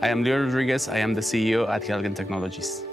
I am Leo Rodriguez. I am the CEO at Helgen Technologies.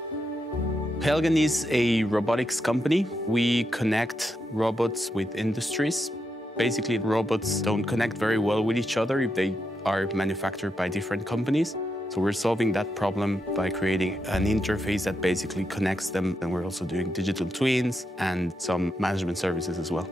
Helgen is a robotics company. We connect robots with industries. Basically, robots don't connect very well with each other if they are manufactured by different companies. So we're solving that problem by creating an interface that basically connects them. And we're also doing digital twins and some management services as well.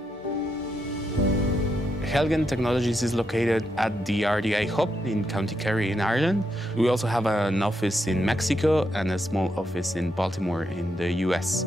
Helgen Technologies is located at the RDI Hub in County Kerry in Ireland. We also have an office in Mexico and a small office in Baltimore in the US.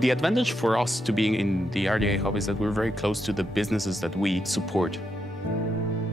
The advantage for us to being in the RDI Hub is that we're very close to the businesses that we support.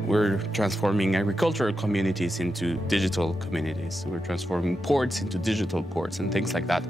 We're transforming agricultural communities into digital communities. We're transforming ports into digital ports and things like that.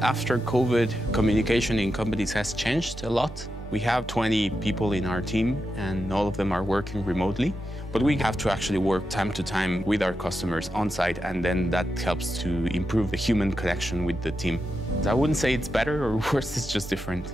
After COVID, communication in companies has changed a lot. We have 20 people in our team, and all of them are working remotely. But we have to actually work time to time with our customers on site, and then that helps to improve the human connection with the team. I wouldn't say it's better or worse, it's just different.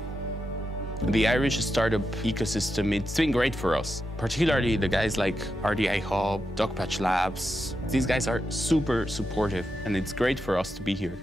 The Irish startup ecosystem, it's been great for us, particularly the guys like RDI Hub, Dogpatch Labs. These guys are super supportive, and it's great for us to be here.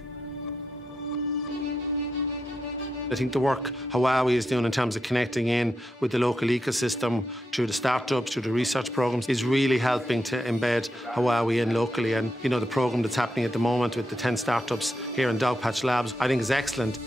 I think the work Huawei is doing in terms of connecting in with the local ecosystem through the startups, through the research programs, is really helping to embed Huawei in locally. And you know the program that's happening at the moment with the 10 startups here in Dogpatch Labs, I think is excellent.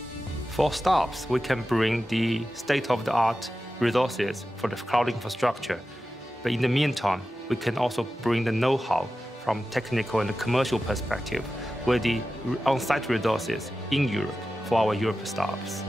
For startups, we can bring the state-of-the-art resources for the cloud infrastructure. But in the meantime, we can also bring the know-how from technical and commercial perspective with the on-site resources in Europe for our Europe startups.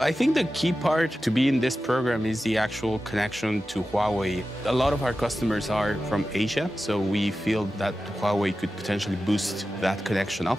I think the key part to be in this program is the actual connection to Huawei. A lot of our customers are from Asia, so we feel that Huawei could potentially boost that connection up.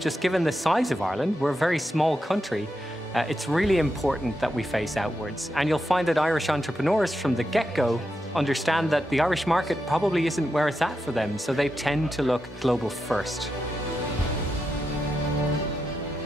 Just given the size of Ireland, we're a very small country. Uh, it's really important that we face outwards. And you'll find that Irish entrepreneurs from the get-go understand that the Irish market probably isn't where it's at for them, so they tend to look global first.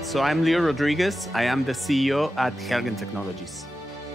So I'm Leo Rodriguez. I am the CEO at Helgen Technologies.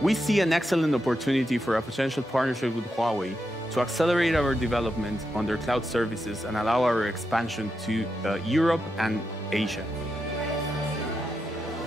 We see an excellent opportunity for a potential partnership with Huawei to accelerate our development on their cloud services and allow our expansion to uh, Europe and Asia.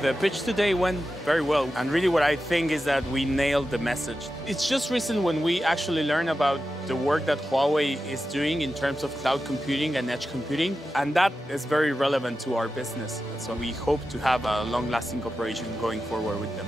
The pitch today went very well, and really what I think is that we nailed the message. It's just recent when we actually learned about the work that Huawei is doing in terms of cloud computing and edge computing, and that is very relevant to our business. So we hope to have a long-lasting cooperation going forward with them.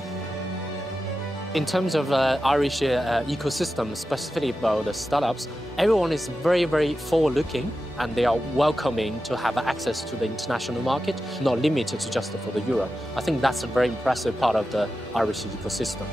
In terms of uh, Irish uh, ecosystem, specifically about the startups, everyone is very, very forward-looking and they are welcoming to have access to the international market, not limited to just for the euro. I think that's a very impressive part of the Irish ecosystem.